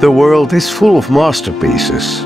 The world is full of masterpieces.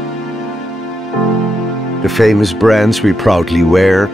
The famous brands we proudly wear.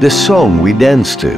The song we dance to.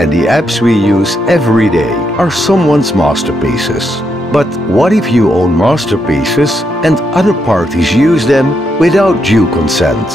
And the apps we use every day are someone's masterpieces. But what if you own masterpieces and other parties use them without due consent?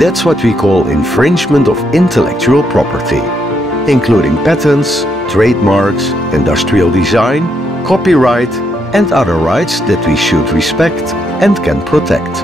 That's what we call infringement of intellectual property, including patents, trademarks, industrial design, copyright and other rights that we should respect and can protect.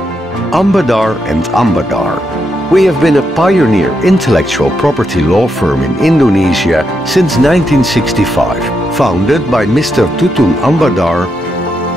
Am Badar and Am Badar. We have been a pioneer intellectual property law firm in Indonesia since 1965. Founded by Mr. Tutun Ambadar,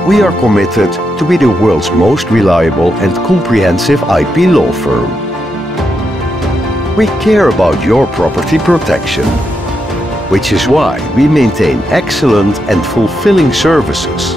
we are committed to be the world's most reliable and comprehensive IP law firm. We care about your property protection, which is why we maintain excellent and fulfilling services.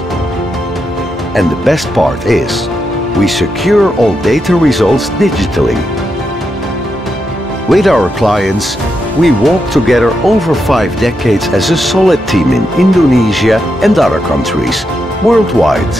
And the best part is, we secure all data results digitally. With our clients, we walk together over five decades as a solid team in Indonesia and other countries worldwide.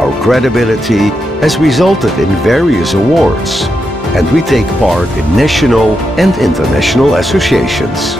Our credibility has resulted in various awards and we take part in national and international associations.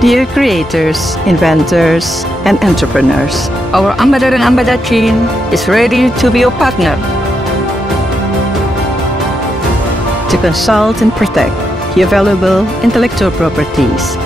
Dear creators, inventors, and entrepreneurs, our Am Badar and Am Badar team is ready to be your partner. To consult and protect your valuable intellectual properties.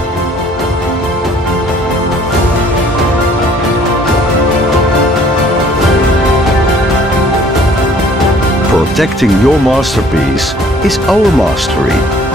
Protecting your masterpiece is our mastery